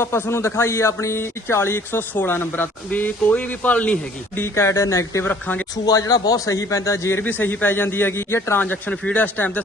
ਆਪਾਂ ਤੁਹਾਨੂੰ ਦਿਖਾਈਏ ਆਪਣੀ 40116 ਨੰਬਰ ਆ ਵੀ ਕੋਈ ਵੀ ਭਲ ਨਹੀਂ ਹੈਗੀ। ਡੀ ਕੈਡ 네ਗੇਟਿਵ ਰੱਖਾਂਗੇ। ਸੂਆ ਜਿਹੜਾ ਬਹੁਤ ਸਹੀ ਪੈਂਦਾ ਜੇਰ ਵੀ ਸਹੀ ਪੈ ਜਾਂਦੀ ਹੈਗੀ। ਇਹ ਟ੍ਰਾਂਜੈਕਸ਼ਨ ਫੀਡ ਇਸ ਟਾਈਮ ਤੇ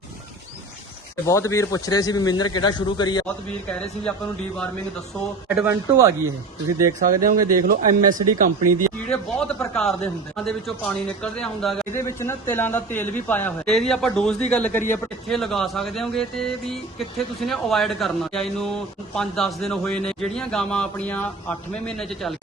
ਬਹੁਤ ਵੀਰ ਪੁੱਛ ਰਹੇ ਸੀ ਵੀ ਮਿਨਰ ਕਿਹੜਾ ਸ਼ੁਰੂ ਕਰੀਏ ਬਹੁਤ ਵੀਰ ਕਹਿ ਰਹੇ ਸੀ ਵੀ ਆਪਾਂ ਨੂੰ ਡੀਵਾਰਮਿੰਗ ਦੱਸੋ। ਐਡਵੈਂਟੋ ਆ ਗਈ ਇਹ। ਤੁਸੀਂ ਦੇਖ ਸਕਦੇ ਹੋਗੇ, ਦੇਖ ਲਓ ਐਮਐਸਡੀ ਕੰਪਨੀ ਦੀ। ਕੀੜੇ ਬਹੁਤ ਪ੍ਰਕਾਰ ਦੇ ਹੁੰਦੇ ਇਹਨਾਂ ਦੇ ਵਿੱਚੋਂ ਪਾਣੀ ਨਿਕਲ ਰਿਹਾ ਹੁੰਦਾ ਹੈਗਾ। ਇਹਦੇ ਵਿੱਚ ਨਾ ਤਿਲਾਂ ਦਾ ਤੇਲ ਵੀ ਪਾਇਆ ਹੋਇਆ। ਇਹਦੀ ਆਪਾਂ ਡੋਜ਼ ਦੀ ਗੱਲ ਕਰੀਏ, ਆਪਾਂ ਕਿੱਥੇ ਲਗਾ ਸਕਦੇ ਹੋਗੇ ਤੇ ਵੀ ਕਿੱਥੇ ਤੁਸੀਂ ਨੇ ਅਵੋਇਡ ਕਰਨਾ। ਜਾਂ ਇਹਨੂੰ 5-10 ਦਿਨ ਹੋਏ ਨੇ, ਜਿਹੜੀਆਂ ਗਾਵਾਂ ਆਪਣੀਆਂ 8ਵੇਂ ਮਹੀਨੇ 'ਚ ਚੱਲ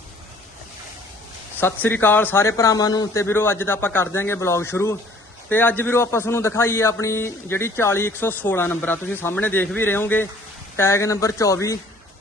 ਸਤਿ ਸ੍ਰੀ ਅਕਾਲ ਸਾਰੇ ਭਰਾਵਾਂ ਨੂੰ। ਤੇ ਵੀਰੋ, ਅੱਜ ਦਾ ਆਪਾਂ ਕਰ ਦਿਆਂਗੇ ਬਲੌਗ ਸ਼ੁਰੂ। ਤੇ ਅੱਜ ਵੀਰੋ ਆਪਾਂ ਤੁਹਾਨੂੰ ਦਿਖਾਈਏ ਆਪਣੀ ਜਿਹੜੀ 40116 ਨੰਬਰ ਆ। ਤੁਸੀਂ ਸਾਹਮਣੇ ਦੇਖ ਵੀ ਰਹੇ ਹੋਗੇ ਟੈਗ ਨੰਬਰ 24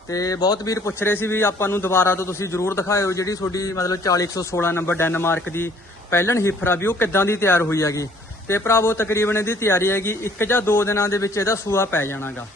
ਤੇ ਬਹੁਤ ਵੀਰ ਪੁੱਛ ਰਹੇ ਸੀ ਵੀ ਆਪਾਂ ਨੂੰ ਦੁਬਾਰਾ ਤੋਂ ਤੁਸੀਂ ਜਰੂਰ ਦਿਖਾਇਓ ਜਿਹੜੀ ਤੁਹਾਡੀ ਮਤਲਬ 40116 ਨੰਬਰ ਡੈਨਮਾਰਕ ਦੀ ਪਹਿਲਣ ਹਿਫਰਾ ਵੀ ਉਹ ਕਿੱਦਾਂ ਦੀ ਤਿਆਰ ਹੋਈ ਹੈਗੀ। ਤੇ ਭਰਾਵੋ, ਤਕਰੀਬਨ ਇਹਦੀ ਤਿਆਰੀ ਹੈਗੀ ਇੱਕ ਜਾਂ ਦੋ ਦਿਨਾਂ ਦੇ ਵਿੱਚ ਇਹਦਾ ਸੂਆ ਪੈ ਜਾਣਾਗਾ।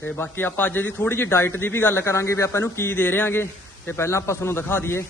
ਤੇ ਬਾਕੀ ਆਪਾਂ ਅੱਜ ਦੀ ਥੋੜੀ ਜਿਹੀ ਡਾਈਟ ਦੀ ਵੀ ਗੱਲ ਕਰਾਂਗੇ ਵੀ ਆਪਾਂ ਇਹਨੂੰ ਕੀ ਦੇ ਰਹੇ ਹਾਂਗੇ ਤੇ ਪਹਿਲਾਂ ਆਪਾਂ ਤੁਹਾਨੂੰ ਦਿਖਾ ਦਈਏ।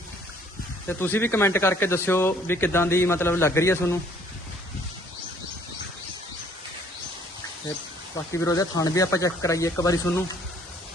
ਤੇ ਤੁਸੀਂ ਵੀ ਕਮੈਂਟ ਕਰਕੇ ਦੱਸਿਓ ਵੀ ਕਿੱਦਾਂ ਦੀ ਮਤਲਬ ਲੱਗ ਰਹੀ ਹੈ ਤੁਹਾਨੂੰ। ਬਾਕੀ ਵੀਰੋ ਦੇ ਥਣ ਵੀ ਆਪਾਂ ਚੈੱਕ ਕਰਾਈਏ ਇੱਕ ਵਾਰੀ ਤੁਹਾਨੂੰ।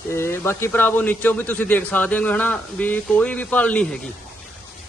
ਤੇ ਬਾਕੀ ਭਰਾਵੋ, ਨੀਚੋਂ ਵੀ ਤੁਸੀਂ ਦੇਖ ਸਕਦੇ ਹੋ ਹਨਾ, ਵੀ ਕੋਈ ਵੀ ਭਲ ਨਹੀਂ ਹੈਗੀ।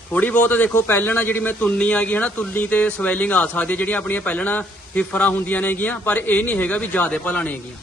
ਥੋੜੀ ਬਹੁਤ ਦੇਖੋ, ਪਹਿਲਣ ਆ ਜਿਹੜੀ ਮੈਂ ਤੁੰਨੀ ਆ ਗਈ ਹਨਾ, ਤੁੰਨੀ ਤੇ ਸਵੈਲਿੰਗ ਆ ਸਕਦੀ ਜਿਹੜੀਆਂ ਆਪਣੀਆਂ ਪਹਿਲਣਾ ਹਿਫਰਾਂ ਹੁੰਦੀਆਂ ਨੇਗੀਆਂ ਪਰ ਇਹ ਨਹੀਂ ਹੈਗਾ ਵੀ ਜ਼ਿਆਦਾ ਭਲਾਂ ਨੇਗੀਆਂ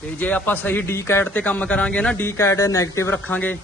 ਤੇ ਜੇ ਆਪਾਂ ਸਹੀ ਡੀ ਕੈਡ ਤੇ ਕੰਮ ਕਰਾਂਗੇ ਨਾ, ਡੀ ਕੈਡ 네ਗੇਟਿਵ ਰੱਖਾਂਗੇ,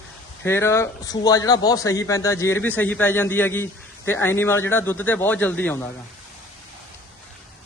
ਫਿਰ ਸੂਆ ਜਿਹੜਾ ਬਹੁਤ ਸਹੀ ਪੈਂਦਾ, ਜੇਰ ਵੀ ਸਹੀ ਪੈ ਜਾਂਦੀ ਹੈਗੀ, ਤੇ ਐਨੀਮਲ ਜਿਹੜਾ ਦੁੱਧ ਤੇ ਬਹੁਤ ਜਲਦੀ ਆਉਂਦਾਗਾ।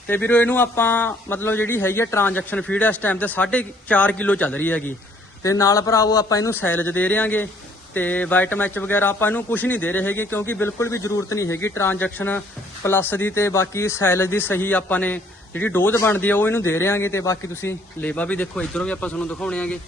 ਤੇ ਵੀਰੋ, ਇਹਨੂੰ ਆਪਾਂ ਮਤਲਬ ਜਿਹੜੀ ਹੈਗੀ ਆ ਟ੍ਰਾਂਜੈਕਸ਼ਨ ਫੀਡ ਇਸ ਟਾਈਮ ਤੇ 4.5 ਕਿਲੋ ਚੱਲ ਰਹੀ ਹੈਗੀ। ਤੇ ਨਾਲ ਭਰਾਵੋ, ਆਪਾਂ ਇਹਨੂੰ ਸੈਲਜ ਦੇ ਰਹੇਾਂਗੇ। ਤੇ ਵਾਈਟ ਮੈਚ ਵਗੈਰਾ ਆਪਾਂ ਇਹਨੂੰ ਕੁਝ ਨਹੀਂ ਦੇ ਰਹੇ ਹੈਗੇ, ਕਿਉਂਕਿ ਬਿਲਕੁਲ ਵੀ ਜ਼ਰੂਰਤ ਨਹੀਂ ਹੈਗੀ ਟ੍ਰਾਂਜੈਕਸ਼ਨ ਪਲੱਸ ਦੀ ਤੇ ਬਾਕੀ ਸੈਲਜ ਦੀ ਸਹੀ ਆਪਾਂ ਨੇ ਜਿਹੜੀ ਡੋਜ਼ ਬਣਦੀ ਆ, ਉਹ ਇਹਨੂੰ ਦੇ ਰਹੇਾਂਗੇ। ਤੇ ਬਾਕੀ ਤੁਸੀਂ ਲੇਬਾ ਵੀ ਦੇਖੋ, ਇਧਰੋਂ ਵੀ ਆਪਾਂ ਤੁਹਾਨੂੰ ਦਿਖਾਉਣੇ ਆਂਗੇ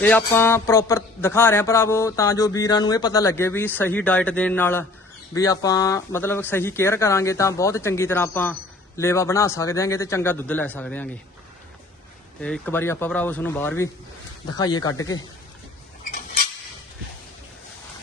ਇਹ ਆਪਾਂ ਪ੍ਰੋਪਰ ਦਿਖਾ ਰਹੇ ਹਾਂ ਭਰਾਵੋ, ਤਾਂ ਜੋ ਵੀਰਾਂ ਨੂੰ ਇਹ ਪਤਾ ਲੱਗੇ ਵੀ ਸਹੀ ਡਾਈਟ ਦੇਣ ਨਾਲ ਵੀ ਆਪਾਂ ਮਤਲਬ ਸਹੀ ਕੇਅਰ ਕਰਾਂਗੇ ਤਾਂ ਬਹੁਤ ਚੰਗੀ ਤਰ੍ਹਾਂ ਆਪਾਂ ਲੇਵਾ ਬਣਾ ਸਕਦੇ ਆਂਗੇ ਤੇ ਚੰਗਾ ਦੁੱਧ ਲੈ ਸਕਦੇ ਆਂਗੇ ਤੇ ਇੱਕ ਵਾਰੀ ਆਪਾਂ ਭਰਾਵੋ ਤੁਹਾਨੂੰ ਬਾਹਰ ਵੀ ਦਿਖਾਈਏ ਕੱਢ ਕੇ।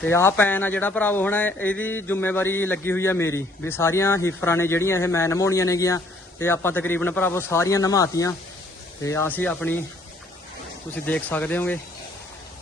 ਤੇ ਆਹ ਪੈਨ ਆ ਜਿਹੜਾ ਭਰਾਵੋ ਹੁਣ ਇਹਦੀ ਜ਼ਿੰਮੇਵਾਰੀ ਲੱਗੀ ਹੋਈ ਆ ਮੇਰੀ, ਵੀ ਸਾਰੀਆਂ ਹੀਫਰਾਂ ਨੇ ਜਿਹੜੀਆਂ ਇਹ ਮੈਂ ਨਮਾਉਣੀਆਂ ਨੇਗੀਆਂ, ਤੇ ਆਪਾਂ ਤਕਰੀਬਨ ਭਰਾਵੋ ਸਾਰੀਆਂ ਨਮਾਤੀਆਂ। ਤੇ ਅਸੀਂ ਆਪਣੀ, ਤੁਸੀਂ ਦੇਖ ਸਕਦੇ ਹੋਗੇ।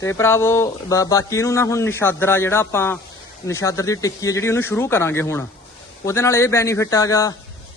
ਤੇ ਭਰਾਵੋ ਬਾਕੀ ਨੂੰ ਨਾ ਹੁਣ ਨਿਸ਼ਾਦਰਾ ਜਿਹੜਾ ਆਪਾਂ ਨਿਸ਼ਾਦਰ ਦੀ ਟਿੱਕੀ ਹੈ ਜਿਹੜੀ ਉਹਨੂੰ ਸ਼ੁਰੂ ਕਰਾਂਗੇ ਹੁਣ। ਉਹਦੇ ਨਾਲ ਇਹ ਬੈਨੀਫਿਟ ਆਗਾ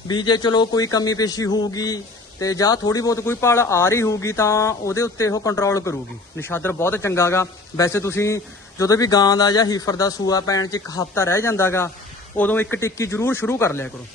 ਵੀ ਜੇ ਚਲੋ ਕੋਈ ਕਮੀ ਪੇਸ਼ੀ ਹੋਊਗੀ ਤੇ ਜਾਂ ਥੋੜੀ ਬਹੁਤ ਕੋਈ ਪਲ ਆ ਰਹੀ ਹੋਊਗੀ ਤਾਂ ਉਹਦੇ ਉੱਤੇ ਉਹ ਕੰਟਰੋਲ ਕਰੂਗੀ। ਨਿਸ਼ਾਦਰ ਬਹੁਤ ਚੰਗਾਗਾ ਵੈਸੇ ਤੁਸੀਂ ਜਦੋਂ ਵੀ ਗਾਂ ਦਾ ਜਾਂ ਹੀਫਰ ਦਾ ਸੂਆ ਪੈਣ 'ਚ ਇੱਕ ਹਫਤਾ ਰਹਿ ਜਾਂਦਾਗਾ ਉਦੋਂ ਇੱਕ ਟਿੱਕੀ ਜ਼ਰੂਰ ਸ਼ੁਰੂ ਕਰ ਲਿਆ ਕਰੋ।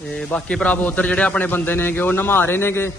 ਤੇ ਬਾਕੀ ਭਰਾਵੋ ਉਧਰ ਜਿਹੜੇ ਆਪਣੇ ਬੰਦੇ ਨੇਗੇ, ਉਹ ਨਮਾ ਰਹੇ ਨੇਗੇ।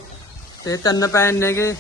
ਤੇ ਤਿੰਨ ਪੈਨ ਨੇਗੇ,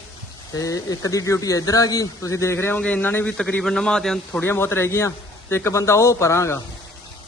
ਤੇ ਇੱਕ ਦੀ ਡਿਊਟੀ ਇੱਧਰ ਆ ਗਈ। ਤੁਸੀਂ ਦੇਖ ਰਹੇ ਹੋਗੇ ਇਹਨਾਂ ਨੇ ਵੀ ਤਕਰੀਬਨ ਨਮਾਤਿਆਂ ਥੋੜੀਆਂ ਬਹੁਤ ਰਹਿ ਗਈਆਂ ਤੇ ਇੱਕ ਬੰਦਾ ਉਹ ਪਰਾਂਗਾ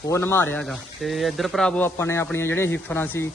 ਉਹ ਨਮਾ ਰਿਹਾਗਾ ਤੇ ਇੱਧਰ ਭਰਾਵੋ, ਆਪਾਂ ਨੇ ਆਪਣੀਆਂ ਜਿਹੜੀਆਂ ਹਿਫਰਾਂ ਸੀ,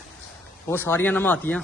ਉਹ ਸਾਰੀਆਂ ਨਮਾਤੀਆਂ।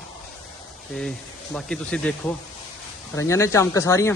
ਤੇ ਬਾਕੀ ਤੁਸੀਂ ਦੇਖੋ, ਰਹੀਆਂ ਨੇ ਚਮਕ ਸਾਰੀਆਂ।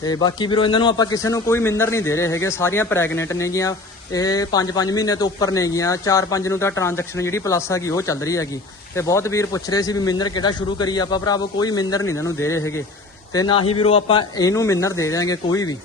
ਤੇ ਬਾਕੀ ਵੀਰੋ, ਇਹਨਾਂ ਨੂੰ ਆਪਾਂ ਕਿਸੇ ਨੂੰ ਕੋਈ ਮਿੰਨਰ ਨਹੀਂ ਦੇ ਰਹੇ ਹੈਗੇ, ਸਾਰੀਆਂ ਪ੍ਰੈਗਨੈਂਟ ਨੇਗੀਆਂ। ਇਹ 5-5 ਮਹੀਨੇ ਤੋਂ ਉੱਪਰ ਨੇਗੀਆਂ 4-5 ਨੂੰ ਤਾਂ ਟ੍ਰਾਂਜੈਕਸ਼ਨ ਜਿਹੜੀ ਪਲੱਸ ਹੈਗੀ ਉਹ ਚੱਲ ਰਹੀ ਹੈਗੀ। ਤੇ ਬਹੁਤ ਵੀਰ ਪੁੱਛ ਰਹੇ ਸੀ ਵੀ ਮਿੰਨਰ ਕਿਹੜਾ ਸ਼ੁਰੂ ਕਰੀਏ ਆਪਾਂ ਭਰਾਵੋ, ਕੋਈ ਮਿੰਨਰ ਨਹੀਂ ਇਹਨਾਂ ਨੂੰ ਦੇ ਰਹੇ ਹੈਗੇ। ਤੇ ਨਾ ਹੀ ਵੀਰੋ ਆਪਾਂ ਇਹਨੂੰ ਮਿੰਨਰ ਦੇ ਦਿਆਂਗੇ, ਕੋਈ ਵੀ।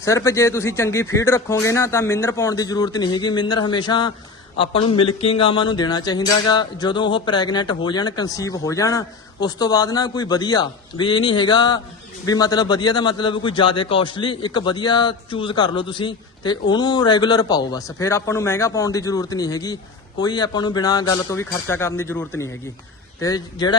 ਸਿਰਫ ਜੇ ਤੁਸੀਂ ਚੰਗੀ ਫੀਡ ਰੱਖੋਗੇ ਨਾ, ਤਾਂ ਮਿੰਨਰ ਪਾਉਣ ਦੀ ਜ਼ਰੂਰਤ ਨਹੀਂ ਹੈਗੀ। ਮਿੰਨਰ ਹਮੇਸ਼ਾ ਆਪਾਂ ਨੂੰ ਮਿਲਕਿੰਗ ਆਵਾਂ ਨੂੰ ਦੇਣਾ ਚਾਹੀਦਾਗਾ ਜਦੋਂ ਉਹ ਪ੍ਰੈਗਨੈਂਟ ਹੋ ਜਾਣ ਕਨਸੀਵ ਹੋ ਜਾਣ, ਉਸ ਤੋਂ ਬਾਅਦ ਨਾ ਕੋਈ ਵਧੀਆ ਵੀ ਇਹ ਨਹੀਂ ਹੈਗਾ ਵੀ ਮਤਲਬ ਵਧੀਆ ਦਾ ਮਤਲਬ ਕੋਈ ਜ਼ਿਆਦਾ ਕਾਸਟਲੀ ਇੱਕ ਵਧੀਆ ਚੂਜ਼ ਕਰ ਲਓ ਤੁਸੀਂ ਤੇ ਉਹਨੂੰ ਰੈਗੂਲਰ ਪਾਓ ਬਸ। ਫਿਰ ਆਪਾਂ ਨੂੰ ਮਹਿੰਗਾ ਪਾਉਣ ਦੀ ਜ਼ਰੂਰਤ ਨਹੀਂ ਹੈਗੀ। ਕੋਈ ਆਪਾਂ ਨੂੰ ਬਿਨਾਂ ਗੱਲ ਤੋਂ ਵੀ ਖਰਚਾ ਕਰਨ ਦੀ ਜ਼ਰੂਰਤ ਨਹੀਂ ਹੈਗੀ। ਤੇ ਜਿਹੜਾ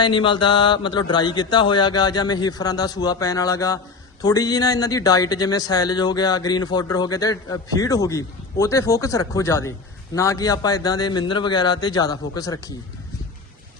ਐਨੀਮਲ ਦਾ ਮਤਲਬ ਡਰਾਈ ਕੀਤਾ ਹੋਇਆਗਾ ਜਾਂ ਮੈਂ ਹੀਫਰਾਂ ਦਾ ਸੂਆ ਪੈਣ ਵਾਲਾਗਾ ਥੋੜੀ ਜੀ ਨਾ ਇਹਨਾਂ ਦੀ ਡਾਈਟ ਜਿਵੇਂ ਸੈਲਜ ਹੋ ਗਿਆ ਗ੍ਰੀਨ ਫੋਡਰ ਹੋ ਗਿਆ ਤੇ ਫੀਡ ਹੋ ਗਈ, ਉਹ ਤੇ ਫੋਕਸ ਰੱਖੋ ਜਿਆਦੇ। ਨਾ ਕਿ ਆਪਾਂ ਇਦਾਂ ਦੇ ਮਿਨਰਲ ਵਗੈਰਾ ਤੇ ਜ਼ਿਆਦਾ ਫੋਕਸ ਰੱਖੀਏ।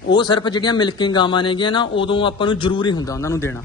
ਉਹ ਸਿਰਫ ਜਿਹੜੀਆਂ ਮਿਲਕਿੰਗ ਗਾਵਾਂ ਨੇਗੀਆਂ ਨਾ, ਉਦੋਂ ਆਪਾਂ ਨੂੰ ਜ਼ਰੂਰੀ ਹੁੰਦਾ ਉਹਨਾਂ ਨੂੰ ਦੇਣਾ।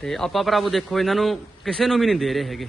ਤੇ ਆਪਾਂ ਭਰਾਵੋ ਦੇਖੋ, ਇਹਨਾਂ ਨੂੰ ਕਿਸੇ ਨੂੰ ਵੀ ਨਹੀਂ ਦੇ ਰਹੇ ਹੈਗੇ।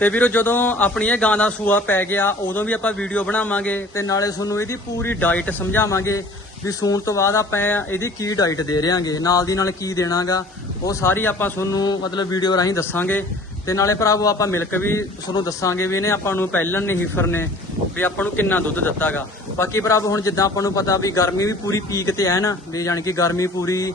ਤੇ ਵੀਰੋ ਜਦੋਂ ਆਪਣੀ ਇਹ ਗਾਂ ਦਾ ਸੂਆ ਪੈ ਗਿਆ, ਉਦੋਂ ਵੀ ਆਪਾਂ ਵੀਡੀਓ ਬਣਾਵਾਂਗੇ ਤੇ ਨਾਲੇ ਤੁਹਾਨੂੰ ਇਹਦੀ ਪੂਰੀ ਡਾਈਟ ਸਮਝਾਵਾਂਗੇ ਵੀ ਸੂਣ ਤੋਂ ਬਾਅਦ ਆਪਾਂ ਇਹਦੀ ਕੀ ਡਾਈਟ ਦੇ ਰਹੇਾਂਗੇ, ਨਾਲ ਦੀ ਨਾਲ ਕੀ ਦੇਣਾਗਾ, ਉਹ ਸਾਰੀ ਆਪਾਂ ਤੁਹਾਨੂੰ ਮਤਲਬ ਵੀਡੀਓ ਰਾਹੀਂ ਦੱਸਾਂਗੇ। ਤੇ ਨਾਲੇ ਭਰਾਵੋ ਆਪਾਂ ਮਿਲਕ ਵੀ ਤੁਹਾਨੂੰ ਦੱਸਾਂਗੇ ਵੀ ਇਹਨੇ ਆਪਾਂ ਨੂੰ ਪਹਿਲਣ ਨਹੀਂ ਹੀਫਰ ਨੇ ਵੀ ਆਪਾਂ ਨੂੰ ਕਿੰਨਾ ਦੁੱਧ ਦਿੱਤਾਗਾ। ਬਾਕੀ ਭਰਾਵੋ ਹੁਣ ਜਿੱਦਾਂ ਆਪਾਂ ਨੂੰ ਪਤਾ ਵੀ ਗਰਮੀ ਵੀ ਪੂਰੀ ਪੀਕ ਤੇ ਹੈ ਨਾ, ਵੀ ਜਾਣੀ ਕਿ ਗਰਮੀ ਪੂਰੀ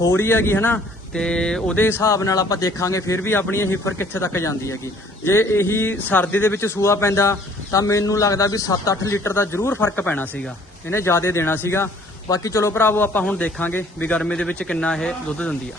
ਹੋ ਰਹੀ ਹੈਗੀ ਹਨਾ ਤੇ ਉਹਦੇ ਹਿਸਾਬ ਨਾਲ ਆਪਾਂ ਦੇਖਾਂਗੇ ਫਿਰ ਵੀ ਆਪਣੀ ਇਹ ਹਿਫਰ ਕਿੱਥੇ ਤੱਕ ਜਾਂਦੀ ਹੈਗੀ। ਜੇ ਇਹੀ ਸਰਦੀ ਦੇ ਵਿੱਚ ਸੂਆ ਪੈਂਦਾ, ਤਾਂ ਮੈਨੂੰ ਲੱਗਦਾ ਵੀ 7-8 ਲੀਟਰ ਦਾ ਜ਼ਰੂਰ ਫ਼ਰਕ ਪੈਣਾ ਸੀਗਾ। ਇਹਨੇ ਜ਼ਿਆਦਾ ਦੇਣਾ ਸੀਗਾ। ਬਾਕੀ ਚਲੋ ਭਰਾਵੋ, ਆਪਾਂ ਹੁਣ ਦੇਖਾਂਗੇ ਵੀ ਗਰਮੀ ਦੇ ਵਿੱਚ ਕਿੰਨਾ ਇਹ ਦੁੱਧ ਦਿੰਦੀ ਆ।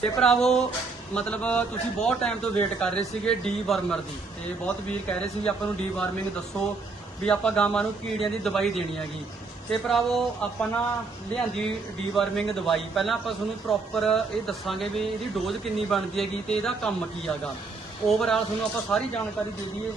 ਤੇ ਭਰਾਵੋ, ਮਤਲਬ ਤੁਸੀਂ ਬਹੁਤ ਟਾਈਮ ਤੋਂ ਵੇਟ ਕਰ ਰਹੇ ਸੀਗੇ ਡੀ ਵਾਰਮਰ ਦੀ। ਤੇ ਬਹੁਤ ਵੀਰ ਕਹਿ ਰਹੇ ਸੀ ਵੀ ਆਪਾਂ ਨੂੰ ਡੀ ਵਾਰਮਿੰਗ ਦੱਸੋ ਵੀ ਆਪਾਂ ਗਾਵਾਂ ਨੂੰ ਕੀੜਿਆਂ ਦੀ ਦਵਾਈ ਦੇਣੀ ਹੈਗੀ। ਤੇ ਭਰਾਵੋ, ਆਪਾਂ ਨਾ ਲਿਆਂਦੀ ਡੀ ਵਾਰਮਿੰਗ ਦਵਾਈ। ਪਹਿਲਾਂ ਆਪਾਂ ਤੁਹਾਨੂੰ ਪ੍ਰੋਪਰ ਇਹ ਦੱਸਾਂਗੇ ਵੀ ਇਹਦੀ ਡੋਜ਼ ਕਿੰਨੀ ਬਣਦੀ ਹੈਗੀ ਤੇ ਇਹਦਾ ਕੰਮ ਕੀ ਹੈਗਾ। ਓਵਰਆਲ ਤੁਹਾਨੂੰ ਆਪਾਂ ਸਾਰੀ ਜਾਣਕਾਰੀ ਦੇ ਦਈਏ।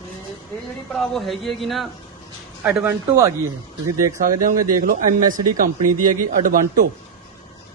ਤੇ ਇਹ ਜਿਹੜੀ ਭਰਾਵੋ ਹੈਗੀ ਹੈਗੀ ਨਾ ਐਡਵੈਂਟੋ ਆ ਗਈ ਇਹ। ਤੁਸੀਂ ਦੇਖ ਸਕਦੇ ਹੋਗੇ, ਦੇਖ ਲਓ ਐਮਐਸਡੀ ਕੰਪਨੀ ਦੀ ਹੈਗੀ ਐਡਵੈਂਟੋ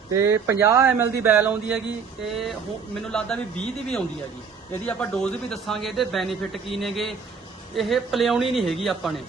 ਤੇ 50 ml ਦੀ ਬੈਲ ਆਉਂਦੀ ਹੈਗੀ ਤੇ ਹੋ- ਮੈਨੂੰ ਲੱਗਦਾ ਵੀ 20 ਦੀ ਵੀ ਆਉਂਦੀ ਹੈਗੀ। ਇਹਦੀ ਆਪਾਂ ਡੋਜ਼ ਵੀ ਦੱਸਾਂਗੇ, ਇਹਦੇ ਬੈਨੀਫਿਟ ਕੀ ਨੇਗੇ। ਇਹ ਪਲਿਆਉਣੀ ਨਹੀਂ ਹੈਗੀ ਆਪਾਂ ਨੇ।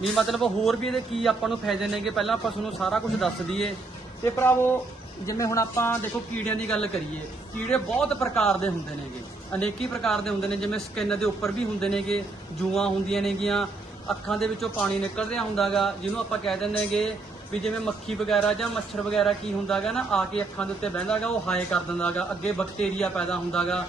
ਵੀ ਮਤਲਬ ਹੋਰ ਵੀ ਇਹਦੇ ਕੀ ਆਪਾਂ ਨੂੰ ਫਾਇਦੇ ਨੇਗੇ? ਪਹਿਲਾਂ ਆਪਾਂ ਤੁਹਾਨੂੰ ਸਾਰਾ ਕੁਝ ਦੱਸ ਦਈਏ। ਤੇ ਭਰਾਵੋ, ਜਿਵੇਂ ਹੁਣ ਆਪਾਂ ਦੇਖੋ ਕੀੜਿਆਂ ਦੀ ਗੱਲ ਕਰੀਏ, ਕੀੜੇ ਬਹੁਤ ਪ੍ਰਕਾਰ ਦੇ ਹੁੰਦੇ ਨੇਗੇ। ਅਨੇਕੀ ਪ੍ਰਕਾਰ ਦੇ ਹੁੰਦੇ ਨੇ, ਜਿਵੇਂ ਸਕਿਨ ਦੇ ਉੱਪਰ ਵੀ ਹੁੰਦੇ ਨੇਗੇ, ਜੂਆਂ ਹੁੰਦੀਆਂ ਨੇਗੀਆਂ, ਅੱਖਾਂ ਦੇ ਵਿੱਚੋਂ ਪਾਣੀ ਨਿਕਲ ਰਿਹਾ ਹੁੰਦਾਗਾ, ਜਿਹਨੂੰ ਆਪਾਂ ਕਹਿ ਦਿੰਦੇ ਨੇਗੇ ਵੀ ਜਿਵੇਂ ਮੱਖੀ ਵਗੈਰਾ ਜਾਂ ਮੱਛਰ ਵਗੈਰਾ ਕੀ ਹੁੰਦਾਗਾ ਨਾ, ਆ ਕੇ ਅੱਖਾਂ ਦੇ ਉੱਤੇ ਬਹਿੰਦਾਗਾ, ਉਹ ਹਾਏ ਕਰ ਦਿੰਦਾਗਾ, ਅੱਗੇ ਬੈਕਟੀਰੀਆ ਪੈਦਾ ਹੁੰਦਾਗਾ,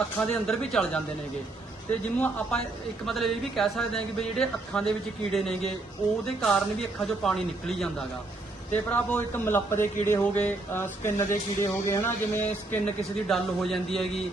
ਅੱਖਾਂ ਦੇ ਅੰਦਰ ਵੀ ਚਲ ਜਾਂਦੇ ਨੇਗੇ। ਤੇ ਜਿਹਨੂੰ ਆਪਾਂ ਇੱਕ ਮਤਲਬ ਇਹ ਵੀ ਕਹਿ ਸਕਦੇ ਹਾਂ ਕਿ ਵੀ ਜਿਹੜੇ ਅੱਖਾਂ ਦੇ ਵਿੱਚ ਕੀੜੇ ਨੇਗੇ, ਉਹਦੇ ਕਾਰਨ ਵੀ ਅੱਖਾਂ 'ਚੋਂ ਪਾਣੀ ਨਿਕਲੀ ਜਾਂਦਾਗਾ। ਤੇ ਭਰਾਵੋ, ਇੱਕ ਮਲੱਪ ਦੇ ਕੀੜੇ ਹੋ ਗਏ ਸਕਿਨ ਦੇ ਕੀੜੇ ਹੋ ਗਏ, ਹਨਾ? ਜਿਵੇਂ ਸਕਿਨ ਕਿਸੇ ਦੀ ਡੱਲ ਹੋ ਜਾਂਦੀ ਹੈਗੀ,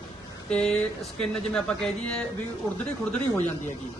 ਤੇ ਸਕਿਨ ਜਿਵੇਂ ਆਪਾਂ ਕਹਿ ਦਈਏ ਵੀ ਉੜਦੜੀ ਖੁਰਦੜੀ ਹੋ ਜਾਂਦੀ ਹੈਗੀ।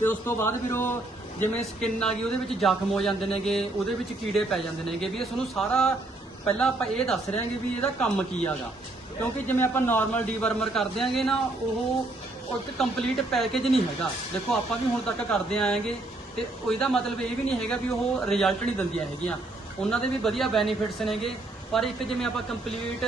ਤੇ ਉਸ ਤੋਂ ਬਾਅਦ ਫਿਰ ਉਹ ਜਿਵੇਂ ਸਕਿਨ ਆ ਗਈ, ਉਹਦੇ ਵਿੱਚ ਜ਼ਖਮ ਹੋ ਜਾਂਦੇ ਨੇਗੇ, ਉਹਦੇ ਵਿੱਚ ਕੀੜੇ ਪੈ ਜਾਂਦੇ ਨੇਗੇ। ਵੀ ਇਹ ਤੁਹਾਨੂੰ ਸਾਰਾ, ਪਹਿਲਾਂ ਆਪਾਂ ਇਹ ਦੱਸ ਰਹੇ ਹਾਂਗੇ ਵੀ ਇਹਦਾ ਕੰਮ ਕੀ ਆਗਾ ਕਿਉਂਕਿ ਜਿਵੇਂ ਆਪਾਂ ਨਾਰਮਲ ਡੀਵਰਮਰ ਕਰਦੇ ਆਂਗੇ ਨਾ, ਉਹ ਉਹ ਇੱਕ ਕੰਪਲੀਟ ਪੈਕੇਜ ਨਹੀਂ ਹੈਗਾ। ਦੇਖੋ, ਆਪਾਂ ਵੀ ਹੁਣ ਤੱਕ ਕਰਦੇ ਆਏਗੇ ਤੇ ਉਹਦਾ ਮਤਲਬ ਇਹ ਵੀ ਨਹੀਂ ਹੈਗਾ ਵੀ ਉਹ ਰਿਜ਼ਲਟ ਨਹੀਂ ਦਿੰਦੀਆਂ ਹੈਗੀਆਂ। ਉਹਨਾਂ ਦੇ ਵੀ ਵਧੀਆ ਬੈਨੀਫਿਟਸ ਨੇਗੇ, ਪਰ ਇੱਕ ਜਿਵੇਂ ਆਪਾਂ ਕੰਪਲੀਟ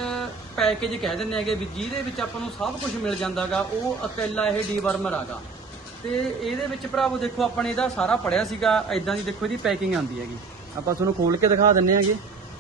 ਪੈਕੇਜ ਕਹਿ ਦਿੰਦੇ ਹੈਗੇ ਵੀ ਜਿਹਦੇ ਵਿੱਚ ਆਪਾਂ ਨੂੰ ਸਭ ਕੁਝ ਮਿਲ ਜਾਂਦਾਗਾ, ਉਹ ਇਕੱਲਾ ਇਹ ਡੀਵਰਮਰ ਆਗਾ। ਤੇ ਇਹਦੇ ਵਿੱਚ ਭਰਾਵੋ, ਦੇਖੋ, ਆਪਾਂ ਨੇ ਇਹਦਾ ਸਾਰਾ ਪੜਿਆ ਸੀਗਾ ਐਦਾਂ ਦੀ ਦੇਖੋ ਇਹਦੀ ਪੈਕਿੰਗ ਆਉਂਦੀ ਹੈਗੀ। ਆਪਾਂ ਤੁਹਾਨੂੰ ਖੋਲ ਕੇ ਦਿਖਾ ਦਿੰਨੇ ਹੈਗੇ।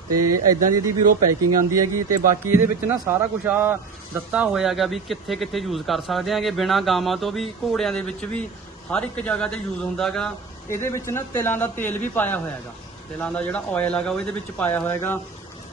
ਤੇ ਐਦਾਂ ਦੀ ਇਹਦੀ ਵੀਰੋ ਪੈਕਿੰਗ ਆਂਦੀ ਹੈਗੀ ਤੇ ਬਾਕੀ ਇਹਦੇ ਵਿੱਚ ਨਾ ਸਾਰਾ ਕੁਝ ਆ ਦਿੱਤਾ ਹੋਇਆਗਾ ਵੀ ਕਿੱਥੇ ਕਿੱਥੇ ਯੂਜ਼ ਕਰ ਸਕਦੇ ਆਂਗੇ ਬਿਨਾ ਗਾਵਾਂ ਤੋਂ ਵੀ, ਘੋੜਿਆਂ ਦੇ ਵਿੱਚ ਵੀ ਹਰ ਇੱਕ ਜਗ੍ਹਾ ਤੇ ਯੂਜ਼ ਹੁੰਦਾਗਾ ਇਹਦੇ ਵਿੱਚ ਨਾ ਤਿਲਾਂ ਦਾ ਤੇਲ ਵੀ ਪਾਇਆ ਹੋਇਆਗਾ ਤਿਲਾਂ ਦਾ ਜਿਹੜਾ ਆਇਲ ਹੈਗਾ ਉਹ ਇਹਦੇ ਵਿੱਚ ਪਾਇਆ ਹੋਇਆਗਾ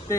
ਤੇ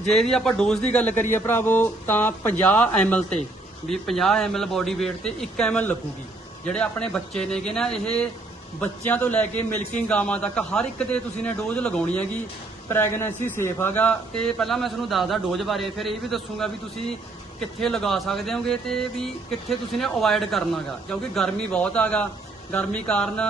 ਜੇ ਇਹਦੀ ਆਪਾਂ ਡੋਜ਼ ਦੀ ਗੱਲ ਕਰੀਏ ਭਰਾਵੋ, ਤਾਂ 50 ml ਤੇ ਵੀ 50 ml ਬੋਡੀ weight ਤੇ 1 ml ਲੱਗੂਗੀ। ਜਿਹੜੇ ਆਪਣੇ ਬੱਚੇ ਨੇਗੇ ਨਾ, ਇਹ ਬੱਚਿਆਂ ਤੋਂ ਲੈ ਕੇ ਮਿਲਕਿੰਗ ਗਾਵਾਂ ਤੱਕ ਹਰ ਇੱਕ ਤੇ ਤੁਸੀਂ ਨੇ ਡੋਜ਼ ਲਗਾਉਣੀ ਹੈਗੀ। ਪ੍ਰੈਗਨੈਂਸੀ ਸੇਫ ਹੈਗਾ ਤੇ ਪਹਿਲਾਂ ਮੈਂ ਤੁਹਾਨੂੰ ਦੱਸਦਾ ਡੋਜ਼ ਬਾਰੇ ਫਿਰ ਇਹ ਵੀ ਦੱਸੂਗਾ ਵੀ ਤੁਸੀਂ ਕਿੱਥੇ ਲਗਾ ਸਕਦੇ ਹੋਗੇ ਤੇ ਵੀ ਕਿੱਥੇ ਤੁਸੀਂ ਨੇ ਅਵੋਇਡ ਕਰਨਾਗਾ ਕਿਉਂਕਿ ਗਰਮੀ ਬਹੁਤ ਹੈਗਾ ਗਰਮੀ ਕਾਰਨ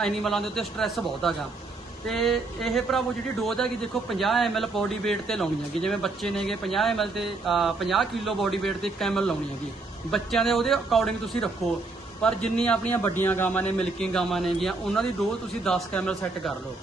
ਐਨੀਮਲਾਂ ਦੇ ਉੱਤੇ ਸਟ੍ਰੈਸ ਬਹੁਤ ਹੈਗਾ। ਤੇ ਇਹ ਭਰਾਵੋ ਜਿਹੜੀ ਡੋਜ਼ ਹੈਗੀ ਦੇਖੋ 50 ml ਬੋਡੀ weight ਤੇ ਲਾਉਣੀ ਹੈਗੀ। ਜਿਵੇਂ ਬੱਚੇ ਨੇਗੇ 50 ml ਤੇ ਅਹ, 50 ਕਿਲੋ ਬੋਡੀ weight ਤੇ 1 ml ਲਾਉਣੀ ਹੈਗੀ। ਬੱਚਿਆਂ ਦੇ ਉਹਦੇ ਅਕੋਰਡਿੰਗ ਤੁਸੀਂ ਰੱਖੋ। ਪਰ ਜਿੰਨੀਆਂ ਆਪਣੀਆਂ ਵੱਡੀਆਂ ਗਾਵਾਂ ਨੇ ਮਿਲਕਿੰਗ ਗਾਵਾਂ ਨੇਗੀਆਂ, ਉਹਨਾਂ ਦੀ ਡੋਜ਼ ਤੁਸੀਂ 10 ml ਸੈੱਟ ਕਰ ਲਓ।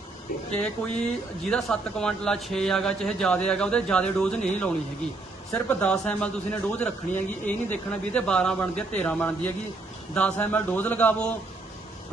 ਕਿ ਕੋਈ ਜਿਹਦਾ 7 ਕੁਆਂਟਲ ਆ 6 ਹੈਗਾ, ਚਾਹੇ ਜ਼ਿਆਦਾ ਹੈਗਾ, ਉਹਦੇ ਜ਼ਿਆਦਾ ਡੋਜ਼ ਨਹੀਂ ਲਾਉਣੀ ਹੈਗੀ। ਸਿਰਫ 10 ml ਤੁਸੀਂ ਨੇ ਡੋਜ਼ ਰੱਖਣੀ ਹੈਗੀ, ਇਹ ਨਹੀਂ ਦੇਖਣਾ ਵੀ ਇਹਦੇ 12 ਬਣਦੀ ਹੈ 13 ਬਣਦੀ ਹੈਗੀ। 10 ml ਡੋਜ਼ ਲਗਾਵੋ,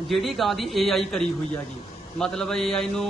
ਜਿਹੜੀ ਗਾਂ ਦੀ AI ਕਰੀ ਹੋਈ ਹੈਗੀ। ਮਤਲਬ AI ਨੂੰ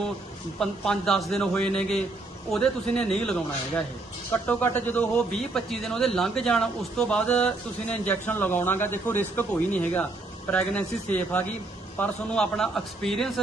5-10 ਦਿਨ ਹੋਏ ਨੇਗੇ। ਉਹਦੇ ਤੁਸੀਂ ਨੇ ਨਹੀਂ ਲਗਾਉਣਾ ਹੈਗਾ ਇਹ। ਘੱਟੋ ਘੱਟ ਜਦੋਂ ਉਹ 20-25 ਦਿਨ ਉਹਦੇ ਲੰਘ ਜਾਣ, ਉਸ ਤੋਂ ਬਾਅਦ ਤੁਸੀਂ ਨੇ ਇੰਜੈਕਸ਼ਨ ਲਗਾਉਣਾਗਾ। ਦੇਖੋ ਰਿਸਕ ਕੋਈ ਨਹੀਂ ਹੈਗਾ। ਪ੍ਰੈਗਨੈਂਸੀ ਸੇਫ ਆ ਗਈ। ਪਰ ਤੁਹਾਨੂੰ ਆਪਣਾ ਐਕਸਪੀਰੀਅੰਸ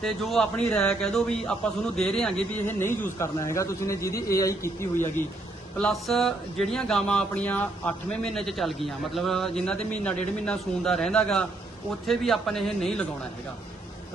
ਤੇ ਜੋ ਆਪਣੀ ਰਾਏ ਕਹਿ ਦੋ ਵੀ ਆਪਾਂ ਤੁਹਾਨੂੰ ਦੇ ਰਹੇ ਹਾਂਗੇ ਵੀ ਇਹ ਨਹੀਂ ਯੂਜ਼ ਕਰਨਾ ਹੈਗਾ। ਤੁਸੀਂ ਨੇ ਜਿਹਦੀ AI ਕੀਤੀ ਹੋਈ ਹੈਗੀ। ਪਲੱਸ ਜਿਹੜੀਆਂ ਗਾਵਾਂ ਆਪਣੀਆਂ 8ਵੇਂ ਮਹੀਨੇ 'ਚ ਚੱਲ ਗਈਆਂ, ਮਤਲਬ ਜਿਨ੍ਹਾਂ ਦੇ ਮਹੀਨਾ, ਡੇਢ ਮਹੀਨਾ ਸੂਣ ਦਾ ਰਹਿੰਦਾਗਾ, ਉੱਥੇ ਵੀ ਆਪਾਂ ਨੇ ਇਹ ਨਹੀਂ ਲਗਾਉਣਾ ਹੈਗਾ।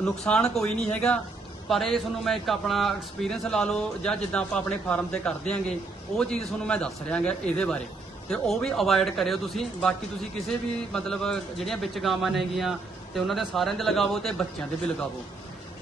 ਨੁਕਸਾਨ ਕੋਈ ਨਹੀਂ ਹੈਗਾ। ਪਰ ਇਹ ਤੁਹਾਨੂੰ ਮੈਂ ਇੱਕ ਆਪਣਾ ਐਕਸਪੀਰੀਅੰਸ ਲਾ ਲਓ ਜਾਂ ਜਿੱਦਾਂ ਆਪਾਂ ਆਪਣੇ ਫਾਰਮ ਤੇ ਕਰਦੇ ਆਂਗੇ ਉਹ ਚੀਜ਼ ਤੁਹਾਨੂੰ ਮੈਂ ਦੱਸ ਰਿਹਾਗਾ ਇਹਦੇ ਬਾਰੇ। ਤੇ ਉਹ ਵੀ ਅਵੋਇਡ ਕਰਿਓ ਤੁਸੀਂ। ਬਾਕੀ ਤੁਸੀਂ ਕਿਸੇ ਵੀ ਮਤਲਬ ਜਿਹੜੀਆਂ ਵਿੱਚ ਗਾਵਾਂ ਨੇਗੀਆਂ ਤੇ ਉਹਨਾਂ ਦੇ ਸਾਰਿਆਂ ਦੇ ਲਗਾਵੋ ਤੇ ਬੱਚਿਆਂ ਦੇ ਵੀ ਲਗਾਵੋ।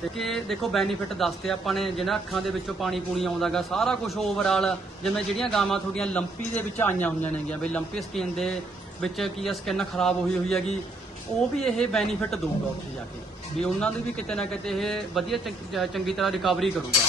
ਤੇ ਕਿ ਦੇਖੋ ਬੈਨੀਫਿਟ ਦੱਸਦੇ ਆਪਾਂ ਨੇ, ਜਿਹਨਾਂ ਅੱਖਾਂ ਦੇ ਵਿੱਚੋਂ ਪਾਣੀ ਪੂਣੀ ਆਉਂਦਾਗਾ ਸਾਰਾ ਕੁਝ ਓਵਰਆਲ ਜਿਵੇਂ ਜਿਹੜੀਆਂ ਗਾਵਾਂ ਤੁਹਾਡੀਆਂ ਲੰਪੀ ਦੇ ਵਿੱਚ ਆਈਆਂ ਹੁੰਦੀਆਂ ਨੇਗੀਆਂ, ਬਈ ਲੰਪੀ ਸਕਿਨ ਦੇ ਵਿੱਚ ਕੀ ਆ ਸਕਿਨ ਖਰਾਬ ਹੋਈ ਹੋਈ ਹੈਗੀ ਉਹ ਵੀ ਇਹ ਬੈਨੀਫਿਟ ਦਊਗਾ ਉੱਥੇ ਜਾ ਕੇ, ਵੀ ਉਹਨਾਂ ਦੀ ਵੀ ਕਿਤੇ ਨਾ ਕਿਤੇ ਇਹ ਵਧੀਆ ਚੰਗ- ਚੰਗੀ ਤਰ੍ਹਾਂ ਰਿਕਵਰੀ ਕਰੂਗਾ।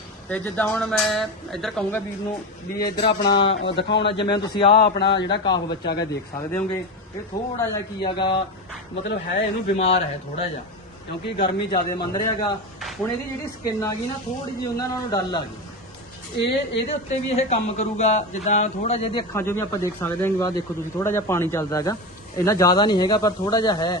ਤੇ ਜਿੱਦਾਂ ਹੁਣ ਮੈਂ ਇੱਧਰ ਕਹੂੰਗਾ ਵੀਰ ਨੂੰ ਵੀ ਇੱਧਰ ਆਪਣਾ, ਉਹ ਦਿਖਾਉਣਾ, ਜਿਵੇਂ ਤੁਸੀਂ ਆਹ ਆਪਣਾ ਜਿਹੜਾ ਕਾਫ ਬੱਚਾ ਹੈਗਾ ਦੇਖ ਸਕਦੇ ਹੋਗੇ, ਇਹ ਥੋੜਾ ਜਿਹਾ ਕੀ ਹੈਗਾ, ਮਤਲਬ ਹੈ ਇਹਨੂੰ ਬਿਮਾਰ ਹੈ ਥੋੜਾ ਜਿਹਾ, ਕਿਉਂਕਿ ਗਰਮੀ ਜ਼ਿਆਦਾ ਮੰਨ ਰਿਹਾ ਹੈਗਾ। ਹੁਣ ਇਹਦੀ ਜਿਹੜੀ ਸਕਿਨ ਆ ਗਈ ਨਾ ਥੋੜੀ ਜਿਹੀ ਉਹਨਾਂ ਨਾਲੋਂ ਡੱਲ ਆ ਗਈ। ਇਹ, ਇਹਦੇ ਉੱਤੇ ਵੀ ਇਹ ਕੰਮ ਕਰੂਗਾ, ਜਿੱਦਾਂ ਥੋੜਾ ਜਿਹਾ ਇਹਦੀ ਅੱਖਾਂ 'ਚੋਂ ਵੀ ਆਪਾਂ ਦੇਖ ਸਕਦੇ ਹਾਂ ਕਿ ਦੇਖੋ ਤੁਸੀਂ ਥੋੜਾ ਜਿਹਾ ਪਾਣੀ ਚੱਲਦਾ ਹੈਗਾ। ਇੰਨਾ ਜ਼ਿਆਦਾ ਨਹੀਂ ਹੈਗਾ, ਪਰ ਥੋੜਾ ਜਿਹਾ ਹੈ।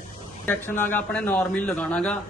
ਇੰਜੈਕਸ਼ਨ ਆਗਾ, ਆਪਣੇ ਨਾਰਮਲ ਲਗਾਉਣਾਗਾ।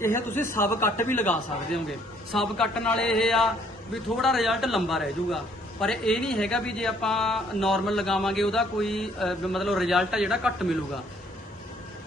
ਇਹ ਤੁਸੀਂ ਸਬ ਕੱਟ ਵੀ ਲਗਾ ਸਕਦੇ ਹੋਗੇ। ਸਬ ਕੱਟ ਨਾਲ ਇਹ ਆ ਵੀ ਥੋੜਾ ਰਿਜ਼ਲਟ ਲੰਬਾ ਰਹਿ ਜਾਊਗਾ। ਪਰ ਇਹ ਨਹੀਂ ਹੈਗਾ ਵੀ ਜੇ ਆਪਾਂ ਨਾਰਮਲ ਲਗਾਵਾਂਗੇ, ਉਹਦਾ ਕੋਈ ਮਤਲਬ ਰਿਜ਼ਲਟ ਆ ਜਿਹੜਾ ਘੱਟ ਮਿਲੂਗਾ।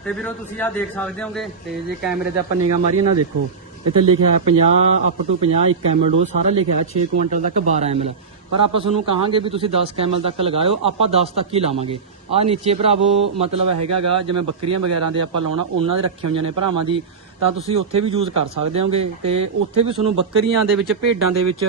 ਤੇ ਵੀਰੋ, ਤੁਸੀਂ ਆ ਦੇਖ ਸਕਦੇ ਹੋਗੇ। ਤੇ ਜੇ ਕੈਮਰੇ ਤੇ ਆਪਾਂ ਨਿਗਾਹ ਮਾਰੀਏ ਨਾ, ਦੇਖੋ। ਇੱਥੇ ਲਿਖਿਆ ਹੈ 50 ਅਪ ਟੂ 50 1 ਐਮਐਲ ਡੋਜ਼ ਸਾਰਾ ਲਿਖਿਆ ਹੈ 6 ਕੁਇੰਟਲ ਤੱਕ 12 ਐਮਐਲ ਪਰ ਆਪਾਂ ਤੁਹਾਨੂੰ ਕਹਾਂਗੇ ਵੀ ਤੁਸੀਂ 10 ਐਮਐਲ ਤੱਕ ਲਗਾਇਓ, ਆਪਾਂ 10 ਤੱਕ ਹੀ ਲਾਵਾਂਗੇ। ਆ ਨੀਚੇ ਭਰਾਵੋ, ਮਤਲਬ ਹੈਗਾਗਾ, ਜਿਵੇਂ ਬੱਕਰੀਆਂ ਵਗੈਰਾ ਦੇ ਆਪਾਂ ਲਾਉਣਾ, ਉਹਨਾਂ ਦੇ ਰੱਖੇ ਹੋਈਆਂ ਨੇ ਭਰਾਵਾਂ ਦੀ। ਤਾਂ ਤੁਸੀਂ ਉੱਥੇ ਵੀ ਯੂਜ਼ ਕਰ ਸਕਦੇ ਹੋਗੇ ਤੇ ਉੱਥੇ ਵੀ ਤੁਹਾਨੂੰ ਬੱਕਰੀਆਂ ਦੇ ਵਿੱਚ, ਭੇਡਾਂ ਦੇ ਵਿੱਚ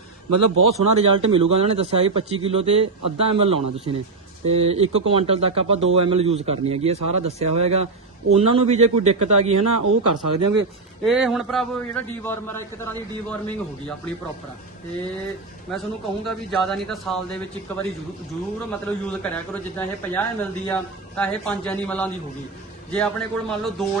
ਮਤਲਬ ਬਹੁਤ ਸੋਹਣਾ ਰਿਜ਼ਲਟ ਮਿਲੂਗਾ। ਉਹਨਾਂ ਨੇ ਦੱਸਿਆ ਇਹ 25 ਕਿਲੋ ਤੇ ਅੱਧਾ ਐਮਐਲ ਲਾਉਣਾ ਤੁਸੀਂ ਨੇ। ਤੇ 1 ਕੁਇੰਟਲ ਤੱਕ ਆਪਾਂ 2 ਐਮਐਲ ਯੂਜ਼ ਕਰਨੀ ਹੈਗੀ, ਇਹ ਸਾਰਾ ਦੱਸਿਆ ਹੋਇਆਗਾ। ਉਹਨਾਂ ਨੂੰ ਵੀ ਜੇ ਕੋਈ ਦਿੱਕਤ ਆ ਗਈ ਹੈ ਨਾ, ਉਹ ਕਰ ਸਕਦੇ ਹੋਗੇ। ਇਹ ਹੁਣ ਭਰਾਵੋ ਜਿਹੜਾ ਡੀਵਾਰਮਰ ਆ, ਇੱਕ ਤਰ੍ਹਾਂ ਦੀ ਡੀਵਾਰਮਿੰਗ ਹੋ ਗਈ ਆਪਣੀ ਪ੍ਰੋਪਰ ਤੇ ਮੈਂ ਤੁਹਾਨੂੰ ਕਹੂੰਗਾ ਵੀ ਜ਼ਿਆਦਾ ਨਹੀਂ ਤਾਂ ਸਾਲ ਦੇ ਵਿੱਚ ਇੱਕ ਵਾਰੀ ਜ਼ਰੂਰ ਮਤਲਬ ਯੂਜ਼ ਕਰਿਆ ਕਰੋ। ਜਿੱਦਾਂ ਇਹ 50 ਐਮਐਲ ਦੀ ਆ, ਤਾਂ ਇਹ 5 ਐਨੀਮਲਾਂ ਦੀ ਹੋਗੀ ਜੇ ਆਪਣੇ ਕੋਲ ਮੰਨ ਲਓ ਦੋ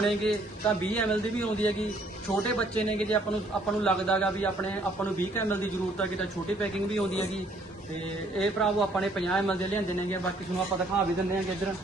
ਨੇਗੇ, ਤਾਂ 20 ਐਮਐਲ ਦੀ ਵੀ ਆਉਂਦੀ ਹੈਗੀ। ਛੋਟੇ ਬੱਚੇ ਨੇਗੇ, ਜੇ ਆਪਾਂ ਨੂੰ ਆਪਾਂ ਨੂੰ ਲੱਗਦਾਗਾ ਵੀ ਆਪਣੇ, ਆਪਾਂ ਨੂੰ 20 ਐਮਐਲ ਦੀ ਜ਼ਰੂਰਤ ਹੈਗੀ, ਤਾਂ ਛੋਟੀ ਪੈਕਿੰਗ ਵੀ ਆਉਂਦੀ ਹੈਗੀ। ਤੇ ਇਹ ਭਰਾਵੋ ਆਪਾਂ ਨੇ 50 ਐਮਐਲ ਦੇ ਲਿਆਂਦੇ ਨੇਗੇ। ਬਾਕੀ ਤੁਹਾਨੂੰ ਆਪਾਂ ਦਿਖਾ ਵੀ ਦਿੰਦੇ ਆਂਗੇ ਇੱਧਰ।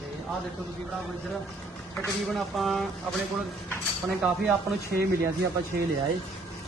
ਤੇ ਆਹ ਦੇਖੋ ਤੁਸੀਂ ਬੜਾ ਇੱਧਰ ਤਕਰੀਬਨ ਆਪਾਂ ਆਪਣੇ ਕੋਲ, ਆਪਣੇ ਕਾਫੀ ਆਪਾਂ ਨੂੰ 6 ਮਿਲਿਆ ਸੀ, ਆਪਾਂ 6 ਲਿਆਏ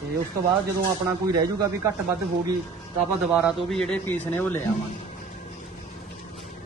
ਤੇ ਉਸ ਤੋਂ ਬਾਅਦ ਜਦੋਂ ਆਪਣਾ ਕੋਈ ਰਹਿ ਜਾਊਗਾ ਵੀ ਘੱਟ ਵੱਧ ਹੋ ਗਈ, ਤਾਂ ਆਪਾਂ ਦੁਬਾਰਾ ਤੋਂ ਵੀ ਜਿਹੜੇ ਪੀਸ ਨੇ ਉਹ ਲੈ ਆਵਾਂਗੇ।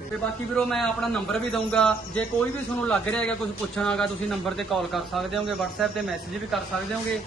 ਤੇ ਬਾਕੀ ਵੀਰੋ ਮੈਂ ਆਪਣਾ ਨੰਬਰ ਵੀ ਦਊਂਗਾ। ਜੇ ਕੋਈ ਵੀ ਤੁਹਾਨੂੰ ਲੱਗ ਰਿਹਾ ਹੈਗਾ ਕੁਝ ਪੁੱਛਣਾਗਾ ਤੁਸੀਂ ਨੰਬਰ ਤੇ ਕਾਲ ਕਰ ਸਕਦੇ ਹੋਗੇ, WhatsApp ਤੇ ਮੈਸੇਜ ਵੀ ਕਰ ਸਕਦੇ ਹੋਗੇ।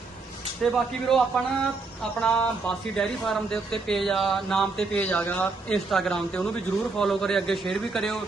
ਤੇ ਬਾਕੀ ਵੀਰੋ ਆਪਾਂ ਨਾ, ਆਪਣਾ ਬਾਸੀ ਡੈਰੀ ਫਾਰਮ ਦੇ ਉੱਤੇ ਪੇਜ ਆ, ਨਾਮ ਤੇ ਪੇਜ ਆਗਾ ਇੰਸਟਾਗ੍ਰam ਤੇ, ਉਹਨੂੰ ਵੀ ਜਰੂਰ ਫੋਲੋ ਕਰਿਓ, ਅੱਗੇ ਸ਼ੇਅਰ ਵੀ ਕਰਿਓ।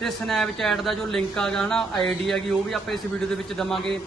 ਤੇ ਸਨੈਪਚੈਟ ਦਾ ਜੋ ਲਿੰਕ ਆਗਾ ਹਨਾ ਆਈਡੀ ਹੈਗੀ, ਉਹ ਵੀ ਆਪਾਂ ਇਸ ਵੀਡੀਓ ਦੇ ਵਿੱਚ ਦਵਾਂਗੇ।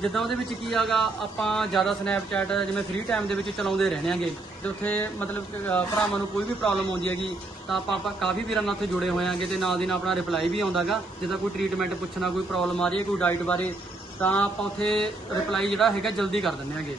ਜਿੱਦਾਂ ਉਹਦੇ ਵਿੱਚ ਕੀ ਆਗਾ, ਆਪਾਂ ਜ਼ਿਆਦਾ ਸਨੈਪਚੈਟ ਜਿਵੇਂ ਫ੍ਰੀ ਟਾਈਮ ਦੇ ਵਿੱਚ ਚਲਾਉਂਦੇ ਰਹਿਣੇ ਆਂਗੇ, ਤੇ ਉੱਥੇ ਮਤਲਬ ਭਰਾਵਾਂ ਨੂੰ ਕੋਈ ਵੀ ਪ੍ਰੋਬਲਮ ਆਉਂਦੀ ਹੈਗੀ, ਤਾਂ ਆਪਾਂ ਆਪਾਂ ਕਾਫੀ ਵੀਰਾਂ ਨਾਲ ਉੱਥੇ ਜੁੜੇ ਹੋਏ ਆਂਗੇ ਤੇ ਨਾਲ ਦੀ ਨਾਲ ਆਪਣਾ ਰਿਪਲਾਈ ਵੀ ਆਉਂਦਾਗਾ ਜਿੱਦਾਂ ਕੋਈ ਟ੍ਰੀਟਮੈਂਟ ਪੁੱਛਣਾ, ਕੋਈ ਪ੍ਰੋਬਲਮ ਆ ਰਹੀ ਹੈ, ਕੋਈ ਡਾਈਟ ਬਾਰੇ, ਤਾਂ ਆਪਾਂ ਉੱਥੇ ਰਿਪਲਾਈ ਜਿਹੜਾ ਹੈਗਾ ਜਲਦੀ ਕਰ ਦਿੰਦੇ ਆਂਗੇ।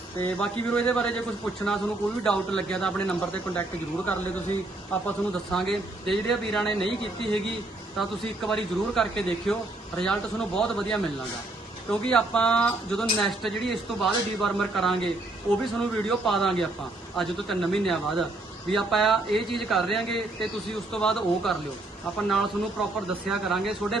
ਤੇ ਬਾਕੀ ਵੀਰੋ ਇਹਦੇ ਬਾਰੇ ਜੇ ਕੁਝ ਪੁੱਛਣਾ, ਤੁਹਾਨੂੰ ਕੋਈ ਵੀ ਡਾਊਟ ਲੱਗਿਆ ਤਾਂ ਆਪਣੇ ਨੰਬਰ ਤੇ ਕੰਟੈਕਟ ਜ਼ਰੂਰ ਕਰ ਲਿਓ ਤੁਸੀਂ, ਆਪਾਂ ਤੁਹਾਨੂੰ ਦੱਸਾਂਗੇ। ਤੇ ਜਿਹੜੇ ਵੀਰਾਂ ਨੇ ਨਹੀਂ ਕੀਤੀ ਹੈਗੀ ਤਾਂ ਤੁਸੀਂ ਇੱਕ ਵਾਰੀ ਜ਼ਰੂਰ ਕਰਕੇ ਦੇਖਿਓ। ਰਿਜ਼ਲਟ ਤੁਹਾਨੂੰ ਬਹੁਤ ਵਧੀਆ ਮਿਲਣਾਗਾ। ਕਿਉਂਕਿ ਆਪਾਂ ਜਦੋਂ ਨੈਕਸਟ ਜਿਹੜੀ ਇਸ ਤੋਂ ਬਾਅਦ ਡੀਵਰਮਰ ਕਰਾਂਗੇ, ਉਹ ਵੀ ਤੁਹਾਨੂੰ ਵੀਡੀਓ ਪਾ ਦਾਂਗੇ ਆਪਾਂ। ਅੱਜ ਤੋਂ 3 ਮਹੀਨਿਆਂ ਬਾਅਦ। ਵੀ ਆਪਾਂ ਇਹ ਚੀਜ਼ ਕਰ ਰਹੇਾਂਗੇ ਤੇ ਤੁਸੀਂ ਉਸ ਤੋਂ ਬਾਅਦ ਉਹ ਕਰ ਲਿਓ। ਆਪਾਂ ਨਾਲ ਤੁਹਾਨੂੰ ਪ੍ਰੋਪਰ ਦੱਸਿਆ ਕਰਾਂਗੇ ਤੁਹਾਡੇ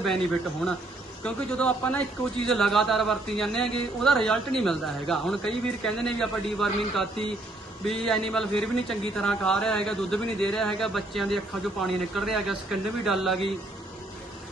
ਬੈਨੀਫਿਟ ਹੋਣ। ਕਿਉਂਕਿ ਜਦੋਂ ਆਪਾਂ ਨਾ ਇੱਕੋ ਚੀਜ਼ ਲਗਾਤਾਰ ਵਰਤੀ ਜਾਂਦੇ ਆਂਗੇ ਉਹਦਾ ਰਿਜ਼ਲਟ ਨਹੀਂ ਮਿਲਦਾ ਹੈਗਾ। ਹੁਣ ਕਈ ਵੀਰ ਕਹਿੰਦੇ ਨੇ ਵੀ ਆਪਾਂ ਡੀਵਰਮਿੰਗ ਕਰਤੀ, ਵੀ ਐਨੀਮਲ ਫਿਰ ਵੀ ਨਹੀਂ ਚੰਗੀ ਤਰ੍ਹਾਂ ਖਾ ਰਿਹਾ ਹੈਗਾ, ਦੁੱਧ ਵੀ ਨਹੀਂ ਦੇ ਰਿਹਾ ਹੈਗਾ, ਬੱਚਿਆਂ ਦੀ ਅੱਖਾਂ 'ਚੋਂ ਪਾਣੀ ਨਿਕਲ ਰਿਹਾ ਹੈਗਾ ਸਕਿਨ ਵੀ ਡਲ ਆ ਗਈ।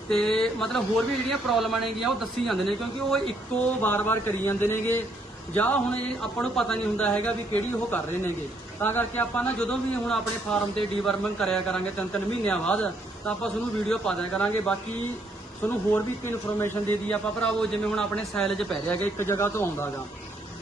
ਤੇ ਮਤਲਬ ਹੋਰ ਵੀ ਜਿਹੜੀਆਂ ਪ੍ਰੋਬਲਮਾਂ ਨੇਗੀਆਂ, ਉਹ ਦੱਸੀ ਜਾਂਦੇ ਨੇ, ਕਿਉਂਕਿ ਉਹ ਇੱਕੋ ਵਾਰ-ਵਾਰ ਕਰੀ ਜਾਂਦੇ ਨੇਗੇ। ਜਾਂ ਹੁਣ ਇਹ ਆਪਾਂ ਨੂੰ ਪਤਾ ਨਹੀਂ ਹੁੰਦਾ ਹੈਗਾ ਵੀ ਕਿਹੜੀ ਉਹ ਕਰ ਰਹੇ ਨੇਗੇ। ਤਾਂ ਕਰਕੇ ਆਪਾਂ ਨਾ ਜਦੋਂ ਵੀ ਹੁਣ ਆਪਣੇ ਫਾਰਮ ਤੇ ਡੀਵਰਮਿੰਗ ਕਰਿਆ ਕਰਾਂਗੇ ਤਿੰਨ ਤਿੰਨ ਮਹੀਨਿਆਂ ਬਾਅਦ, ਤਾਂ ਆਪਾਂ ਤੁਹਾਨੂੰ ਵੀਡੀਓ ਪਾ ਦਿਆ ਕਰਾਂਗੇ। ਬਾਕੀ ਤੁਹਾਨੂੰ ਹੋਰ ਵੀ ਇੱਕ ਇਨਫੋਰਮੇਸ਼ਨ ਦੇ ਦੀ ਆਪਾਂ ਭਰਾਵੋ, ਜਿਵੇਂ ਹੁਣ ਆਪਣੇ ਸੈਲਜ ਪੈ ਰਿਹਾ ਹੈਗਾ, ਇੱਕ ਜਗ੍ਹਾ ਤੋਂ ਆਉਂਦਾਗਾ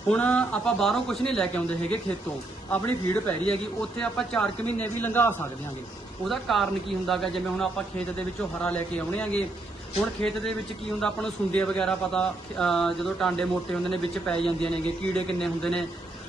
ਹੁਣ ਆਪਾਂ ਬਾਹਰੋਂ ਕੁਝ ਨਹੀਂ ਲੈ ਕੇ ਆਉਂਦੇ ਹੈਗੇ ਖੇਤੋਂ। ਆਪਣੀ ਫੀਡ ਪੈ ਰਹੀ ਹੈਗੀ, ਉੱਥੇ ਆਪਾਂ 4 ਕੁ ਮਹੀਨੇ ਵੀ ਲੰਘਾ ਸਕਦੇ ਹਾਂਗੇ। ਉਹਦਾ ਕਾਰਨ ਕੀ ਹੁੰਦਾਗਾ ਜਿਵੇਂ ਹੁਣ ਆਪਾਂ ਖੇਤ ਦੇ ਵਿੱਚੋਂ ਹਰਾ ਲੈ ਕੇ ਆਉਣੇ ਆਂਗੇ ਹੁਣ ਖੇਤ ਦੇ ਵਿੱਚ ਕੀ ਹੁੰਦਾ, ਆਪਾਂ ਨੂੰ ਸੁੰਡੇ ਵਗੈਰਾ ਪਤਾ ਜਦੋਂ ਟਾਂਡੇ ਮੋਟੇ ਹੁੰਦੇ ਨੇ, ਵਿੱਚ ਪੈ ਜਾਂਦੀਆਂ ਨੇਗੇ, ਕੀੜੇ ਕਿੰਨੇ ਹੁੰਦੇ ਨੇ।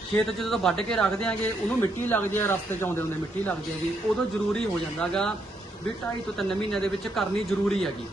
ਖੇਤ 'ਚ ਜਦੋਂ ਵੱਢ ਕੇ ਰੱਖਦੇ ਆਂਗੇ ਉਹਨੂੰ ਮਿੱਟੀ ਲੱਗਦੀ ਆ, ਰਸਤੇ 'ਚ ਆਉਂਦੇ ਹੁੰਦੇ ਮਿੱਟੀ ਲੱਗਦੀ ਹੈਗੀ। ਉਦੋਂ ਜ਼ਰੂਰੀ ਹੋ ਜਾਂਦਾਗਾ ਵੀ ਢਾਈ ਤੋਂ 3 ਮਹੀਨਿਆਂ ਦੇ ਵਿੱਚ ਕਰਨੀ ਜ਼ਰੂਰੀ ਹੈਗੀ।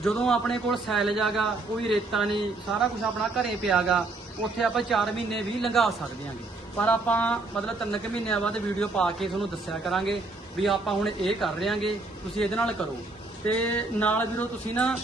ਜਦੋਂ ਆਪਣੇ ਕੋਲ ਸੈਲ ਜਾਗਾ, ਕੋਈ ਰੇਤਾ ਨਹੀਂ, ਸਾਰਾ ਕੁਝ ਆਪਣਾ ਘਰੇ ਪਿਆਗਾ ਉੱਥੇ ਆਪਾਂ 4 ਮਹੀਨੇ ਵੀ ਲੰਘਾ ਸਕਦੇ ਹਾਂਗੇ ਪਰ ਆਪਾਂ ਮਤਲਬ 3 ਕੁ ਮਹੀਨਿਆਂ ਬਾਅਦ ਵੀਡੀਓ ਪਾ ਕੇ ਤੁਹਾਨੂੰ ਦੱਸਿਆ ਕਰਾਂਗੇ ਵੀ ਆਪਾਂ ਹੁਣ ਇਹ ਕਰ ਰਹੇ ਹਾਂਗੇ ਤੁਸੀਂ ਇਹਦੇ ਨਾਲ ਕਰੋ। ਤੇ ਨਾਲ ਵੀਰੋ ਤੁਸੀਂ ਨਾ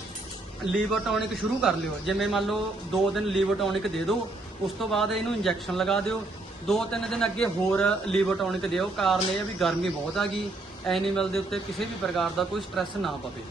ਲੀਵਰ ਟੌਨਿਕ ਸ਼ੁਰੂ ਕਰ ਲਿਓ। ਜਿਵੇਂ ਮੰਨ ਲਓ 2 ਦਿਨ ਲੀਵਰ ਟੌਨਿਕ ਦੇ ਦਿਓ, ਉਸ ਤੋਂ ਬਾਅਦ ਇਹਨੂੰ ਇੰਜੈਕਸ਼ਨ ਲਗਾ ਦਿਓ। 2-3 ਦਿਨ ਅੱਗੇ ਹੋਰ ਲੀਵਰ ਟੌਨਿਕ ਦਿਓ। ਕਾਰਨ ਇਹ ਹੈ ਵੀ ਗਰਮੀ ਬਹੁਤ ਆ ਗਈ ਐਨੀਮਲ ਦੇ ਉੱਤੇ ਕਿਸੇ ਵੀ ਪ੍ਰਕਾਰ ਦਾ ਕੋਈ ਸਟ੍ਰੈਸ ਨਾ ਪਵੇ।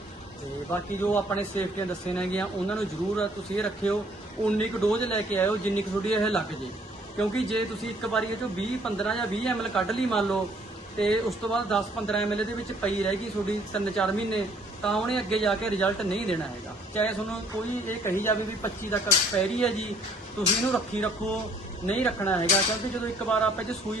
ਤੇ ਬਾਕੀ ਜੋ ਆਪਣੇ ਸੇਫਟੀਆਂ ਦੱਸੇ ਨੇਗੀਆਂ, ਉਹਨਾਂ ਨੂੰ ਜ਼ਰੂਰ ਤੁਸੀਂ ਇਹ ਰੱਖਿਓ। ਉਨੀ ਕੁ ਡੋਜ਼ ਲੈ ਕੇ ਆਇਓ, ਜਿੰਨੀ ਕੁ ਤੁਹਾਡੀ ਇਹ ਲੱਗ ਜੇ। ਕਿਉਂਕਿ ਜੇ ਤੁਸੀਂ ਇੱਕ ਵਾਰੀ ਇਹ ਚੋਂ 20 15 ਜਾਂ 20 ml ਕੱਢ ਲਈ ਮੰਨ ਲਓ, ਤੇ ਉਸ ਤੋਂ ਬਾਅਦ 10 15 ml ਦੇ ਵਿੱਚ ਪਈ ਰਹੇਗੀ ਤੁਹਾਡੀ 3-4 ਮਹੀਨੇ, ਤਾਂ ਉਹਨੇ ਅੱਗੇ ਜਾ ਕੇ ਰਿਜ਼ਲਟ ਨਹੀਂ ਦੇਣਾ ਹੈਗਾ। ਚਾਹੇ ਤੁਹਾਨੂੰ ਕੋਈ ਇਹ ਕਹੀ ਜਾਵੇ ਵੀ 25 ਤੱਕ ਐਕਸਪਾਇਰੀ ਹੈ ਜੀ, ਤੁਸੀਂ ਇਹਨੂੰ ਰੱਖੀ ਰੱਖੋ, ਨਹੀਂ ਰੱਖਣਾ ਹੈਗਾ। ਕਿਉਂਕਿ ਜਦੋਂ ਇੱਕ ਵਾਰ ਆਪਾਂ ਇਹ 'ਚ ਸੂਈ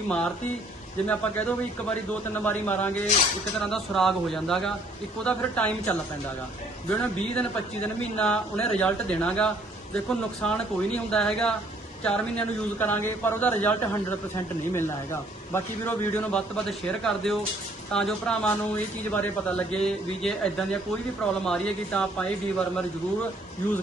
ਮਾਰਤੀ ਜਿਵੇਂ ਆਪਾਂ ਕਹਿ ਦੋ ਵੀ ਇੱਕ ਵਾਰੀ, ਦੋ ਤਿੰਨ ਵਾਰੀ ਮਾਰਾਂਗੇ, ਇੱਕ ਤਰ੍ਹਾਂ ਦਾ ਸੁਰਾਗ ਹੋ ਜਾਂਦਾਗਾ, ਇੱਕ ਉਹਦਾ ਫਿਰ ਟਾਈਮ ਚੱਲ ਪੈਂਦਾਗਾ। ਵੀ ਉਹਨੇ 20 ਦਿਨ 25 ਦਿਨ, ਮਹੀਨਾ ਉਹਨੇ ਰਿਜ਼ਲਟ ਦੇਣਾਗਾ। ਦੇਖੋ, ਨੁਕਸਾਨ ਕੋਈ ਨਹੀਂ ਹੁੰਦਾ ਹੈਗਾ। 4 ਮਹੀਨਿਆਂ ਨੂੰ ਯੂਜ਼ ਕਰਾਂਗੇ, ਪਰ ਉਹਦਾ ਰਿਜ਼ਲਟ 100% ਨਹੀਂ ਮਿਲਣਾ ਹੈਗਾ। ਬਾਕੀ ਵੀਰੋ ਵੀਡੀਓ ਨੂੰ ਵੱਧ ਤੋਂ ਵੱਧ ਸ਼ੇਅਰ ਕਰ ਦਿਓ, ਤਾਂ ਜੋ ਭਰਾਵਾਂ ਨੂੰ ਇਹ ਚੀਜ਼ ਬਾਰੇ ਪਤਾ ਲੱਗੇ ਵੀ ਜੇ ਇਦਾਂ ਦੀਆਂ ਕੋਈ ਵੀ ਪ੍ਰੋਬਲਮ ਆ ਰਹੀ ਹੈਗੀ, ਤਾਂ ਆਪਾਂ ਇਹ ਡੀਵਰਮਰ ਜ਼ਰੂਰ ਯੂਜ਼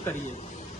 ਕਰੀਏ।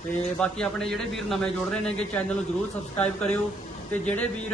ਤੇ ਬਾਕੀ ਆਪਣੇ ਜਿਹੜੇ ਵੀਰ ਨਵੇਂ ਜੁੜ ਰਹੇ ਨੇਗੇ ਚੈਨਲ ਨੂੰ ਜ਼ਰੂਰ ਸਬਸਕ੍ਰਾਈਬ ਕਰਿਓ। ਤੇ ਜਿਹੜੇ ਵੀਰ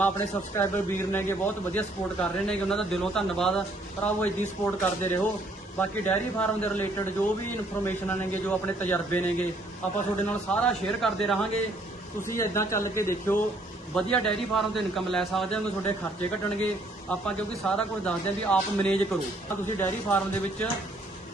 ਆਪਣੇ ਸਬਸਕ੍ਰਾਈਬਰ ਵੀਰ ਨੇਗੇ, ਬਹੁਤ ਵਧੀਆ ਸਪੋਰਟ ਕਰ ਰਹੇ ਨੇਗੇ, ਉਹਨਾਂ ਦਾ ਦਿਲੋਂ ਧੰਨਵਾਦ। ਭਰਾਵੋ, ਇਦਾਂ ਸਪੋਰਟ ਕਰਦੇ ਰਹੋ। ਬਾਕੀ ਡੈਰੀ ਫਾਰਮ ਦੇ ਰਿਲੇਟਡ ਜੋ ਵੀ ਇਨਫੋਰਮੇਸ਼ਨ ਨੇਗੇ, ਜੋ ਆਪਣੇ ਤਜਰਬੇ ਨੇਗੇ, ਆਪਾਂ ਤੁਹਾਡੇ ਨਾਲ ਸਾਰਾ ਸ਼ੇਅਰ ਕਰਦੇ ਰਹਾਂਗੇ। ਤੁਸੀਂ ਇਦਾਂ ਚੱਲ ਕੇ ਦੇਖਿਓ, ਵਧੀਆ ਡੈਰੀ ਫਾਰਮ ਤੋਂ ਇਨਕਮ ਲੈ ਸਕਦੇ ਹੋ ਤੁਹਾਡੇ ਖਰਚੇ ਘਟਣਗੇ। ਆਪਾਂ ਕਿਉਂਕਿ ਸਾਰਾ ਕੁਝ ਦੱਸਦੇ ਹਾਂ ਵੀ ਆਪ ਮੈਨੇਜ ਕਰੋ। ਤਾਂ ਤੁਸੀਂ ਡੈਰੀ ਫਾਰਮ ਦੇ ਵਿੱਚ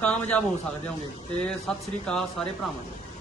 ਕਾਮਯਾਬ ਹੋ ਸਕਦੇ ਹੋਗੇ। ਤੇ ਸਤਿ ਸ੍ਰੀ ਅਕਾਲ ਸਾਰੇ ਭਰਾਵਾਂ ਨੂੰ।